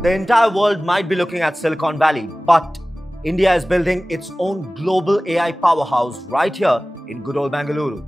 The entire world might be looking at Silicon Valley, but India is building its own global AI powerhouse right here in good old Bangalore.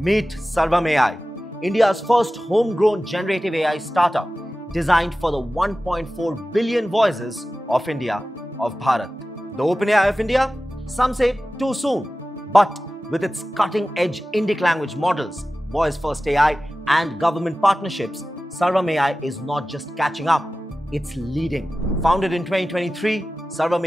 Meet Sarvam AI, India's first homegrown generative AI startup designed for the 1.4 billion voices of India, of Bharat. The OpenAI of India? Some say too soon. But with its cutting edge Indic language models, voice first AI, and government partnerships, Sarvam AI is not just catching up, it's leading. Founded in 2023, Sarvam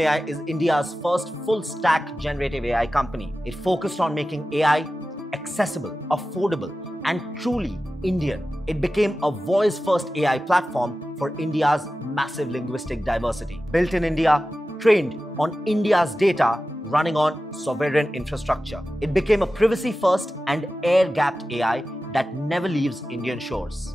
AI is India's first full stack generative AI company. It focused on making AI accessible, affordable, and truly Indian. It became a voice first AI platform for India's massive linguistic diversity. Built in India, trained on India's data, running on sovereign infrastructure. It became a privacy first and air gapped AI that never leaves Indian shores.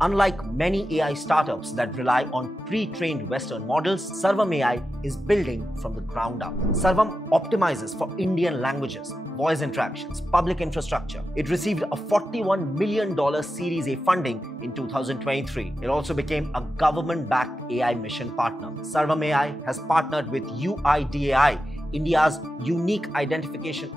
Unlike many AI startups that rely on pre-trained Western models, Sarvam AI is building from the ground up. Sarvam optimizes for Indian languages, voice interactions, public infrastructure. It received a $41 million Series A funding in 2023. It also became a government-backed AI mission partner. Sarvam AI has partnered with UIDAI, India's unique identification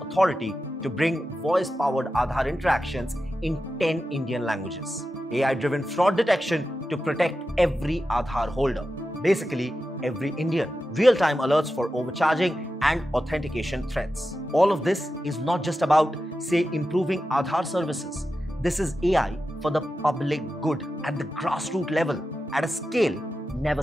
authority to bring voice-powered Aadhaar interactions in 10 Indian languages. AI-driven fraud detection to protect every Aadhaar holder. Basically, every Indian. Real-time alerts for overcharging and authentication threats. All of this is not just about, say, improving Aadhaar services. This is AI for the public good at the grassroots level at a scale never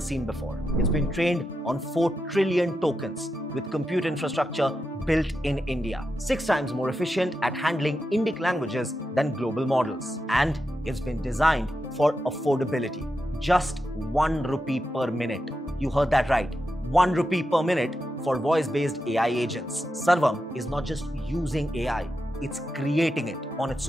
seen before. It's been trained on 4 trillion tokens with compute infrastructure built in India, six times more efficient at handling Indic languages than global models. And it's been designed for affordability. Just one rupee per minute. You heard that right. One rupee per minute for voice-based AI agents. Sarvam is not just using AI, it's creating it on its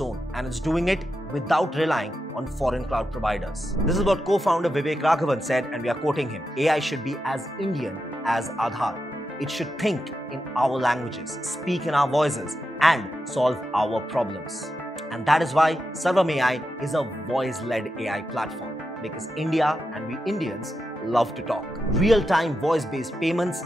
own and it's doing it without relying on foreign cloud providers. This is what co-founder Vivek Raghavan said and we are quoting him. AI should be as Indian as Aadhaar. It should think in our languages, speak in our voices and solve our problems. And that is why Sarvam AI is a voice-led AI platform because India and we Indians love to talk. Real-time voice-based payments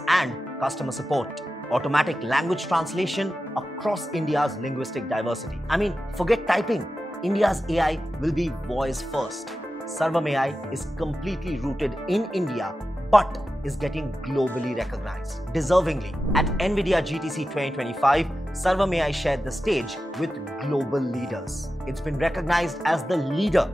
and customer support automatic language translation across India's linguistic diversity. I mean, forget typing. India's AI will be voice first. Sarvam AI is completely rooted in India but is getting globally recognized. Deservingly, at NVIDIA GTC 2025, Sarvam AI shared the stage with global leaders. It's been recognized as the leader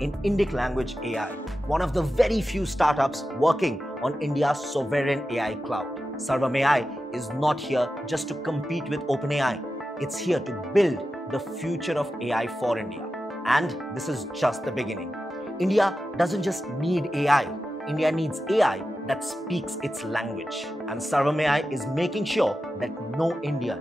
in Indic language AI, one of the very few startups working on India's sovereign AI cloud. Sarvam AI is not here just to compete with OpenAI. It's here to build the future of AI for India. And this is just the beginning. India doesn't just need AI. India needs AI that speaks its language. And Sarvam AI is making sure that no Indian,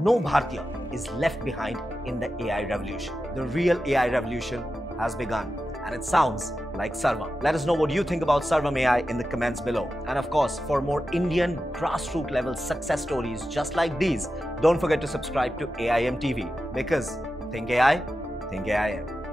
no Bharatiya is left behind in the AI revolution. The real AI revolution has begun and it sounds like Sarvam. Let us know what you think about Sarvam AI in the comments below. And of course, for more Indian grassroots level success stories just like these, don't forget to subscribe to AIM TV because think AI, think AIM.